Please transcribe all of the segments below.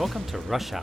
Welcome to Rush Hour.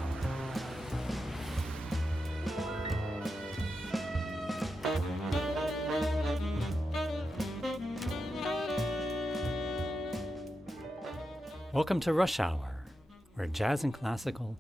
Welcome to Rush Hour, where jazz and classical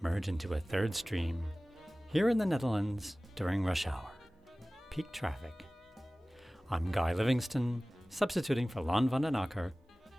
merge into a third stream here in the Netherlands during rush hour. Peak traffic. I'm Guy Livingston, substituting for Lon van den Akker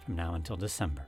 from now until December.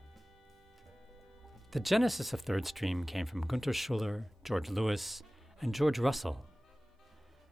The genesis of Third Stream came from Gunther Schuller, George Lewis, and George Russell.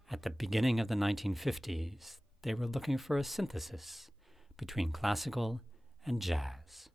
At the beginning of the 1950s, they were looking for a synthesis between classical and jazz.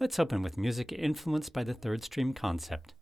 Let's open with music influenced by the Third Stream concept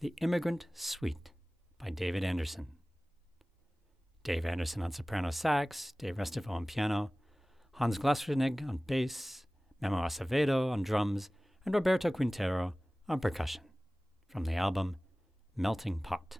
The Immigrant Suite by David Anderson. Dave Anderson on soprano sax, Dave Restivo on piano, Hans Glawischnig on bass, Memo Acevedo on drums, and Roberto Quintero on percussion from the album Melting Pot.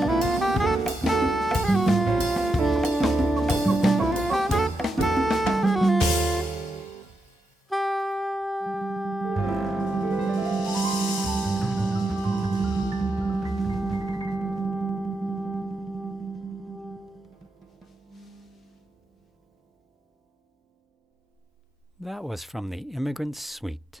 Was from The Immigrant Suite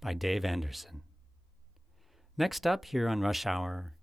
by Dave Anderson. Next up here on Rush Hour,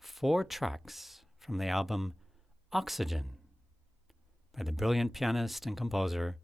four tracks from the album Oxygen by the brilliant pianist and composer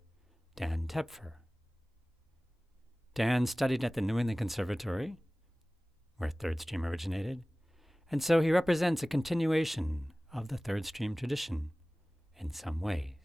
Dan Tepfer. Dan studied at the New England Conservatory, where Third Stream originated, and so he represents a continuation of the Third Stream tradition in some ways.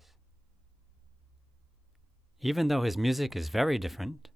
Even though his music is very different,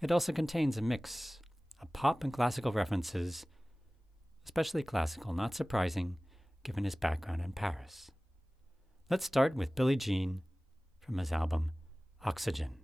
it also contains a mix of pop and classical references, especially classical, not surprising given his background in Paris. Let's start with Billie Jean from his album Oxygen.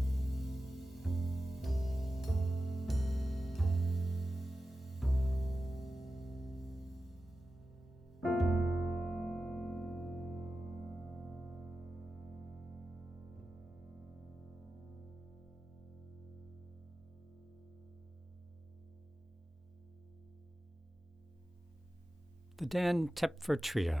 The Dan Tepfer Trio,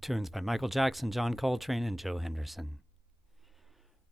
tunes by Michael Jackson, John Coltrane, and Joe Henderson.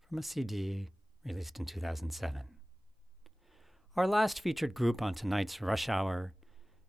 From a CD released in 2007. Our last featured group on tonight's Rush Hour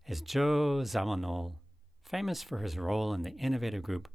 is Joe Zawinul, famous for his role in the innovative group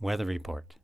Weather Report.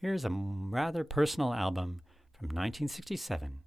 Here's a rather personal album from 1967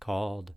called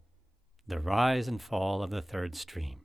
The Rise and Fall of the Third Stream.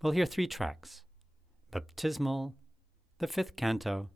We'll hear three tracks Baptismal, The Fifth Canto,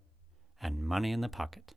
and Money in the Pocket.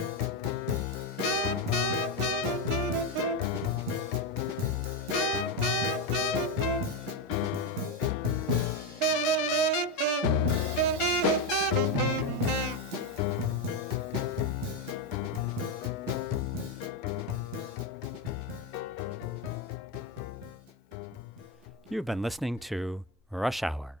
You've been listening to Rush Hour.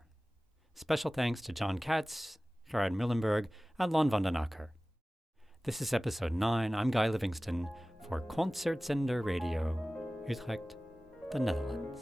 Special thanks to John Katz, Gerard Muhlenberg, and Lon van den Akker. This is episode 9. I'm Guy Livingston for Concertzender Radio, Utrecht, the Netherlands.